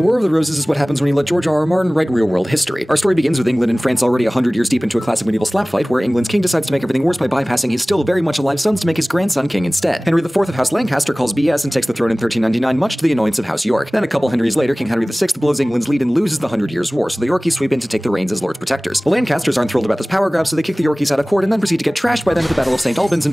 The War of the Roses is what happens when you let George R. R. Martin write real world history. Our story begins with England and France already 100 years deep into a classic medieval slap fight where England's king decides to make everything worse by bypassing his still very much alive sons to make his grandson king instead. Henry IV of House Lancaster calls BS and takes the throne in 1399, much to the annoyance of House York. Then a couple Henrys later, King Henry VI blows England's lead and loses the Hundred Years' War, so the Yorkies sweep in to take the reins as Lord's protectors. The Lancasters aren't thrilled about this power grab, so they kick the Yorkies out of court and then proceed to get trashed by them at the Battle of St. Albans in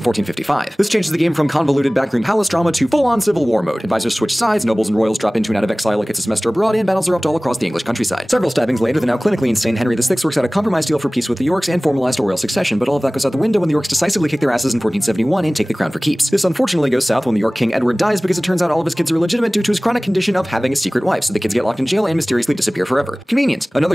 1455. This changes the game from convoluted backroom palace drama to full-on civil war mode. Advisors switch sides, nobles and royals drop into and out of exile like it's a semester abroad, and battles erupt all across the English countryside. Several stabbings later, the now clinically insane Henry VI works out a compromise deal for peace with the Yorks and formalized royal succession, but all of that goes out the window when the Yorks decisively kick their asses in 1471 and take the crown for keeps. This unfortunately goes south when the York King Edward dies because it turns out all of his kids are illegitimate due to his chronic condition of having a secret wife, so the kids get locked in jail and mysteriously disappear forever. Convenient. Another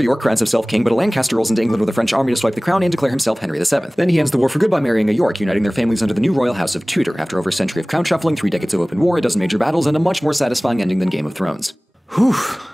York crowns himself king, but a Lancaster rolls into England with a French army to swipe the crown and declare himself Henry VII. Then he ends the war for good by marrying a York, uniting their families under the new royal house of Tudor. After over a century of crown shuffling, three decades of open war, a dozen major battles, and a much more satisfying ending than Game of Thrones. Whew.